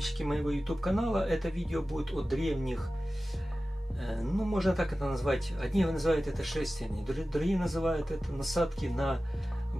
подписчики моего YouTube канала. Это видео будет о древних, э, ну можно так это назвать. Одни называют это шестерни, другие называют это насадки на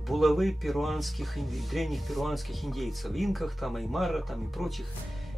булавы перуанских, древних перуанских индейцев, инках, там, аймара, там и прочих,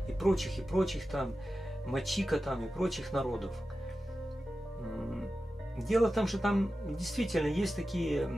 и прочих, и прочих там, мачика там и прочих народов. Дело в том, что там действительно есть такие,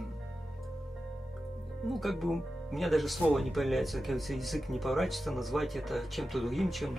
ну, как бы, у меня даже слово не появляется, как язык не поворачивается назвать это чем-то другим, чем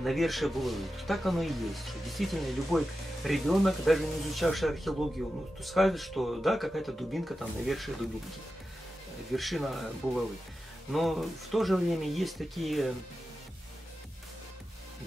навершие булавы. Так оно и есть. Действительно, любой ребенок, даже не изучавший археологию, ну, скажет, что да, какая-то дубинка там навершие дубинки, вершина булавы. Но в то же время есть такие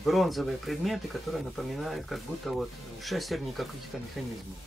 бронзовые предметы, которые напоминают как будто вот шестерни каких-то механизмов.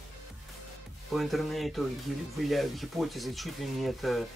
По интернету выявляют гипотезы, чуть ли не это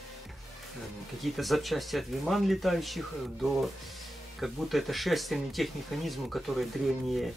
какие-то запчасти от виман летающих, э, до как будто это шестерни тех механизмов, которые древние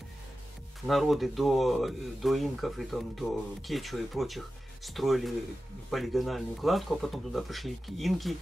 народы до, до инков и там, до кечу и прочих строили полигональную кладку, а потом туда пришли инки,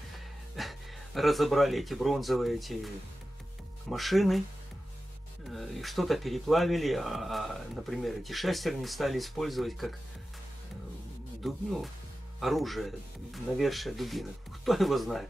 разобрали эти бронзовые эти машины, Э, и что-то переплавили, а, а, например, эти шестерни стали использовать как э, ну, оружие, навершие дубинок. Кто его знает?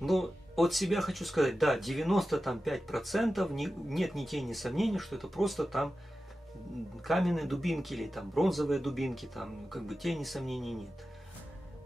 Но от себя хочу сказать, да, 95% не, нет ни тени сомнений, что это просто там каменные дубинки или там бронзовые дубинки, там как бы тени сомнений нет.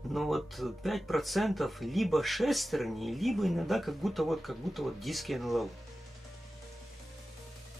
Но вот 5% либо шестерни, либо иногда как будто вот, как будто вот диски НЛО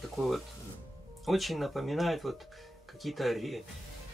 такой вот, очень напоминает вот какие-то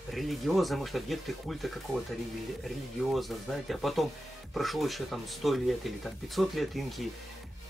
ре, религиозные, может, объекты культа какого-то рели, религиозного, знаете, а потом прошло еще там 100 лет или там 500 лет, инки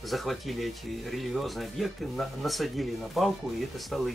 захватили эти религиозные объекты, на, насадили на палку, и это стало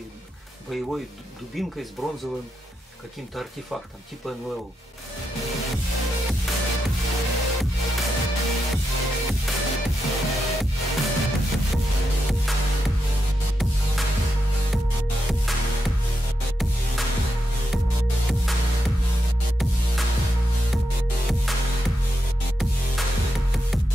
боевой дубинкой с бронзовым каким-то артефактом, типа НЛО.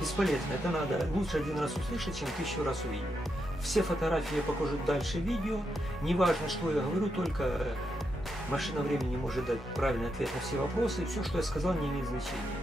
Бесполезно. Это надо лучше один раз услышать, чем тысячу раз увидеть. Все фотографии я покажу дальше видео. Неважно, что я говорю, только э, машина времени может дать правильный ответ на все вопросы. Все, что я сказал, не имеет значения.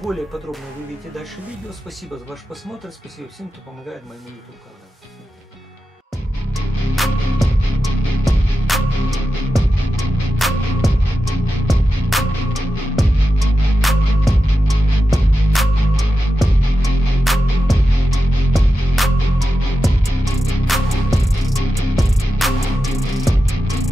Более подробно вы видите дальше видео. Спасибо за ваш просмотр. Спасибо всем, кто помогает моему YouTube каналу.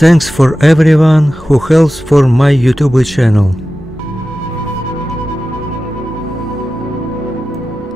Thanks for everyone who helps for my YouTube channel.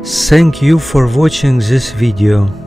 Thank you for watching this video.